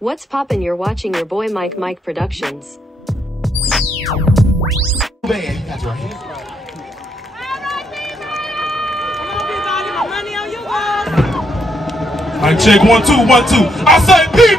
What's poppin'? You're watching your boy Mic Mic Productions. Band, that's right. I check one, two, one, two. I say Pete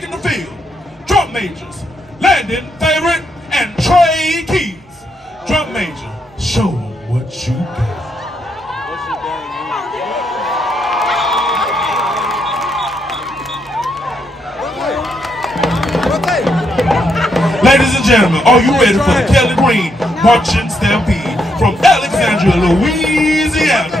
Marching Stampede from Alexandria, Louisiana?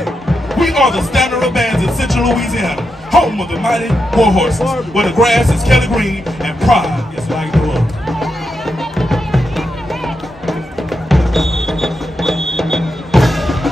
We are the standard of bands in Central Louisiana, home of the mighty war horses, where the grass is Kelly Green and pride is like other.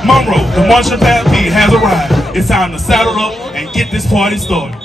Monroe, the marching stampede has arrived. It's time to saddle up and get this party started.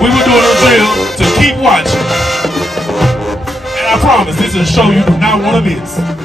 We were doing a drill to keep watching. I promise this is a show you do not want to miss.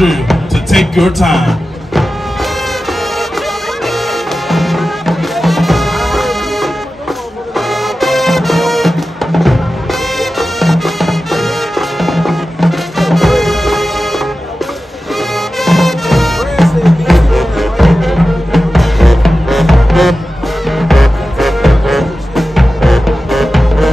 Drill to take your time.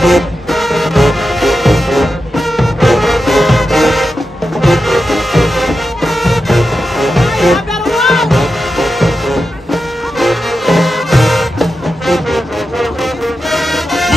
We're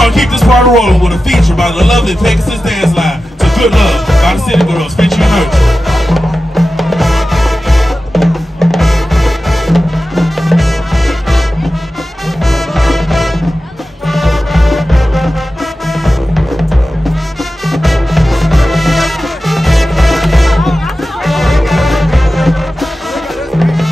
gonna keep this party rolling with a feature by the lovely Pegasus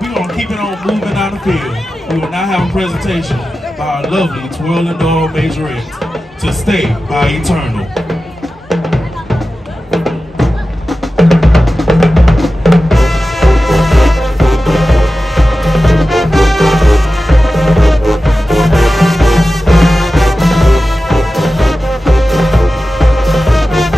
We're going to keep it on moving down the field. We will now have a presentation by our lovely twirling dog majorette to stay by eternal.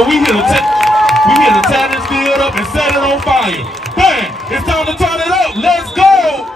Monroe, we here to ta- we here to tear this field up and set it on fire. Bang! It's time to turn it up. Let's go!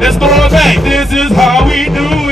Let's throw it back. This is how we do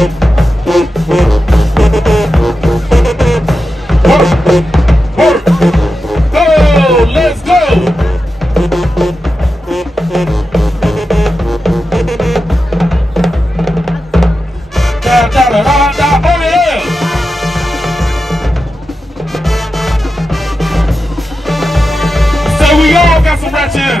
all got some.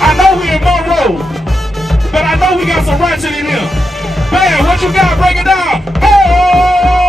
I know we in Monroe, but I know we got some ratchet in here. Man, what you got? Break it down. Oh,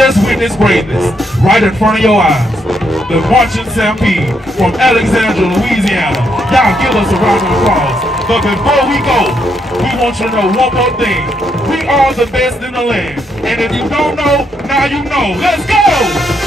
just witnessed greatness right in front of your eyes. The marching stampede from Alexandria, Louisiana. Y'all give us a round of applause. But before we go, we want you to know one more thing. We are the best in the land. And if you don't know, now you know. Let's go!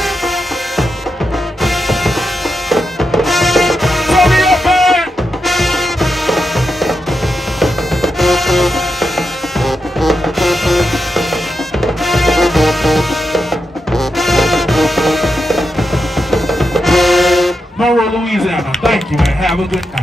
You, man.